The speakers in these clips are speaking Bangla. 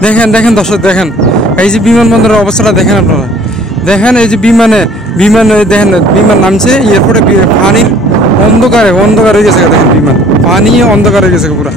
দেখেন দেখেন দর্শক, দেখেন। এই যে বিমানবন্দরের অবস্থাটা দেখেন আপনারা। দেখেন, এই যে বিমানে, বিমান, দেখেন, বিমান নামছে, এয়ারপোর্টে বি- পানির অন্ধকারে, অন্ধকার হয়ে গেছে দেখেন বিমান। পানি অন্ধকার হয়ে গেছে পুরো।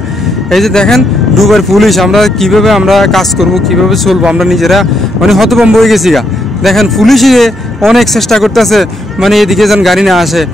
এই যে দেখেন ডুবার পুলিশ, আমরা কীভাবে আমরা কাজ করব, কীভাবে চলবো, আমরা নিজেরা মানে হতভম্ব হয়ে গেছি গা। দেখেন, পুলিশই অনেক চেষ্টা করতেছে মানে এদিকে যেন গাড়ি না আসে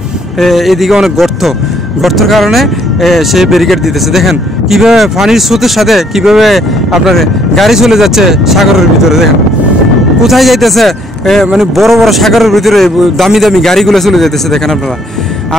এদিকে অনেক গর্ত। গর্তর কারণে এ, সে ব্যারিকেড দিতেছে। দেখেন কীভাবে পানির স্রোতের সাথে কীভাবে আপনার গাড়ি চলে যাচ্ছে সাগরের ভিতরে দেখেন। কোথায় যাইতেছে? মানে বড় বড় সাগরের ভিতরে দামি দামি গাড়িগুলো চলে যাইতেছে দেখেন আপনারা।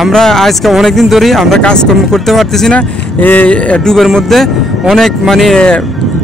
আমরা আজকে অনেকদিন ধরেই আমরা কাজকর্ম করতে পারতেছি না। এই ডুবের মধ্যে অনেক মানে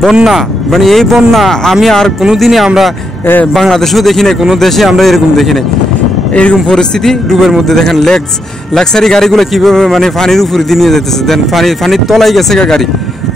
বন্যা মানে এই বন্যা আমি আর কোনোদিনই আমরা বাংলাদেশেও দেখি নাই কোনো দেশে আমরা এরকম দেখি নাই। এইরকম পরিস্থিতি, ডুবের মধ্যে দেখেন লেগস লাক্সারি গাড়িগুলো কীভাবে মানে পানির উপরে দিয়ে নিয়ে যেতেছে দেন পানি, পানির তলাই গেছে গা গাড়ি,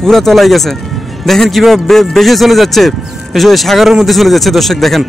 পুরো তলাই গেছে। দেখেন কীভাবে বেশি চলে যাচ্ছে এসব সাগরের মধ্যে চলে যাচ্ছে। দর্শক, দেখেন,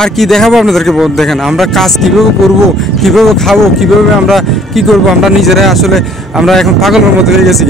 আর কি দেখাবো আপনাদেরকে দেখেন, আমরা কাজ কীভাবে করব, কীভাবে খাব, কীভাবে আমরা কি করব, আমরা নিজেরাই আসলে, আমরা এখন পাগলের মধ্যে হয়ে গেছি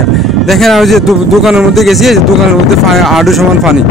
দেখেন আমি যে দোকানের মধ্যে গেছি দোকানের মধ্যে আডু সমান পানি।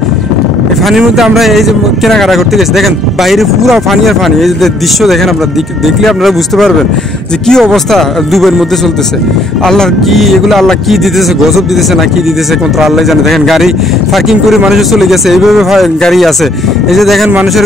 এই ফানির মধ্যে আমরা এই যে কেনাকাটা করতে গেছি, দেখেন, বাইরে পুরো ফানি আর ফানি। এই যে দৃশ্য দেখেন আপনারা দেখ- দেখলে আপনারা বুঝতে পারবেন যে কি অবস্থা ডুবের মধ্যে চলতেছে। আল্লাহর কি, এগুলো আল্লাহ কি দিতেছে, গজব দিতেছে না কি দিতেছে কোন আল্লাহ জানে। দেখেন, গাড়ি পার্কিং করে মানুষের চলে গেছে, এইভাবে গাড়ি আছে। এই যে দেখেন মানুষের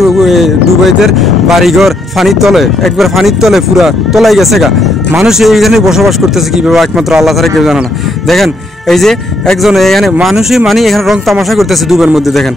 দুবাইদের বাড়িঘর, ফানির তলে, একবার ফানির তলে পুরা তলাই গেছে গা। মানুষ এইখানে বসবাস করতেছে কীভাবে, একমাত্র আল্লাহ তারা কেউ জানে না। দেখেন, এই যে একজন এখানে, মানুষই মানে এখানে রং তামাশা করতেছে দুবের মধ্যে, দেখেন।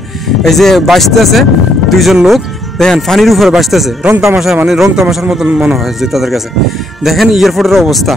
এই যে বাঁচতেছে দুইজন লোক, দেখেন, ফানির উপরে বাঁচতেছে। রং তামাশা মানে রং তামাশার মতন মনে হয় যে তাদের কাছে। দেখেন এয়ারপোর্টের অবস্থা।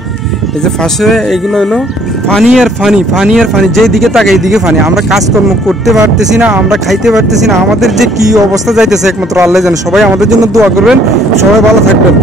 এই যে ফাঁসে এগুলো হলো ফানি আর ফানি ফানি আর ফানি যেদিকে তাকে এইদিকে ফানি। আমরা কাজকর্ম করতে পারতেছি না, আমরা খাইতে পারতেছি না, আমাদের যে কি অবস্থা যাইতেছে একমাত্র আল্লাহ জানে। সবাই আমাদের জন্য দোয়া করবেন, সবাই ভালো থাকবেন।